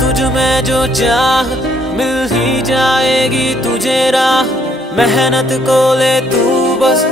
तुझ में जो चाह मिल ही जाएगी तुझे राह। मेहनत को ले तू बस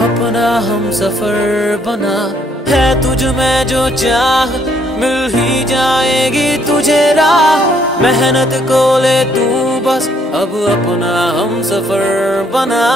अपना हम सफ़र बना। है तुझ में जो चाह मिल ही जाएगी तुझे राह। मेहनत को ले तू बस अब अपना हम सफ़र बना।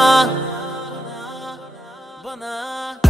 बना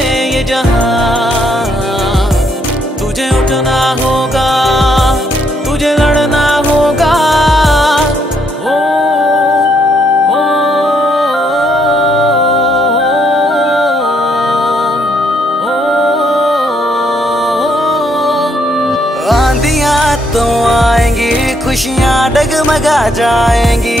आंधियाँ तो आएँगी, खुशियाँ डगमगा जाएँगी।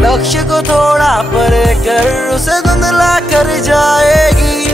लक्ष्य को थोड़ा पर कर उसे धुंधला कर जाएगी।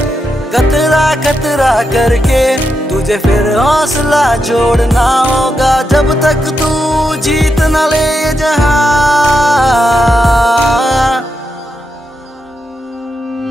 कतरा कतरा करके तुझे फिर हौसला जोड़ना होगा, जब तक तू जीत न ले जहाँ।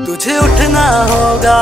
तुझे उठना होगा,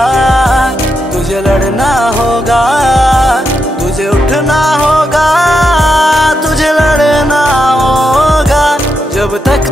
तुझे लड़ना होगा उठना होगा तुझे लड़ना होगा। जब तक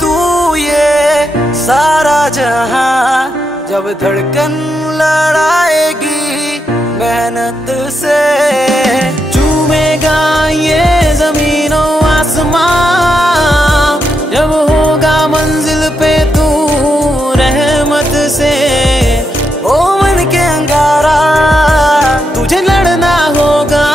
तू ये सारा जहाँ जब धड़कन लड़ाएगी मेहनत से।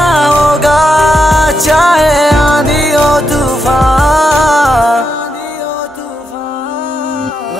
ना होगा, चाहे आंधी हो तूफ़ान।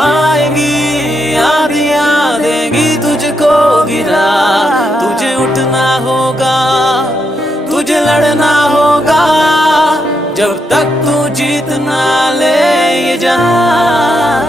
आएगी, आधिया देगी तुझको गिरा। तुझे उठना होगा, तुझे लड़ना होगा, जब तक तू जीतना ले ये जहाँ।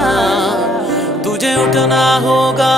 तुझे उठना होगा,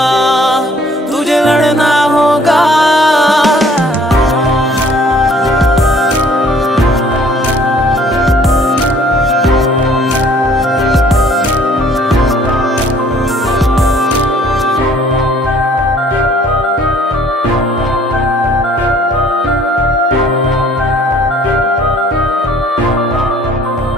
तुझे लड़ना होगा